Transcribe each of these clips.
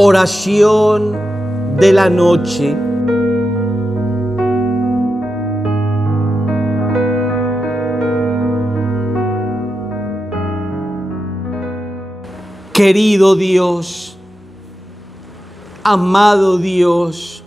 Oración de la noche. Querido Dios, amado Dios,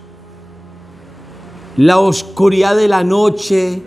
la oscuridad de la noche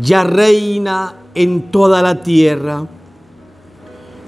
ya reina en toda la tierra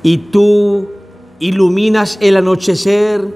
y tú iluminas el anochecer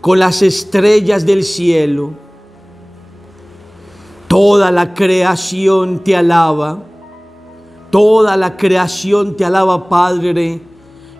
con las estrellas del cielo. Toda la creación te alaba, toda la creación te alaba, Padre,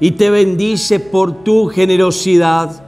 y te bendice por tu generosidad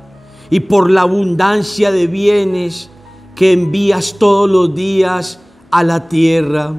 y por la abundancia de bienes que envías todos los días a la tierra.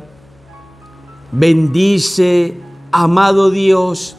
Bendice, amado Dios,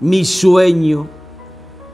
mi sueño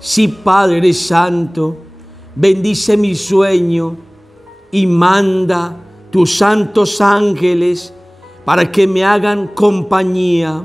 Sí, Padre Santo, bendice mi sueño y manda tus santos ángeles para que me hagan compañía.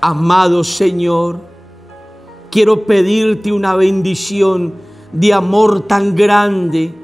Amado Señor, quiero pedirte una bendición de amor tan grande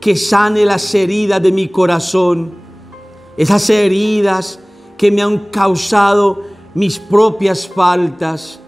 que sane las heridas de mi corazón, esas heridas que me han causado mis propias faltas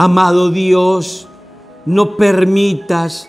Amado Dios, no permitas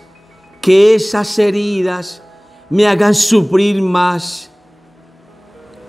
que esas heridas me hagan sufrir más.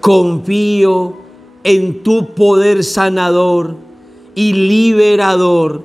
Confío en tu poder sanador y liberador.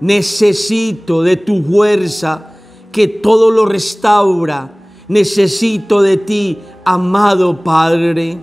Necesito de tu fuerza que todo lo restaura. Necesito de ti, amado Padre.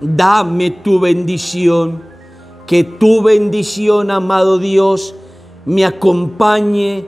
Dame tu bendición que tu bendición, amado Dios, me acompañe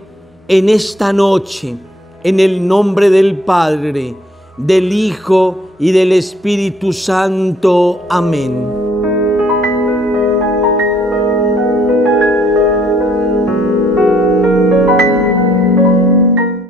en esta noche, en el nombre del Padre, del Hijo y del Espíritu Santo. Amén.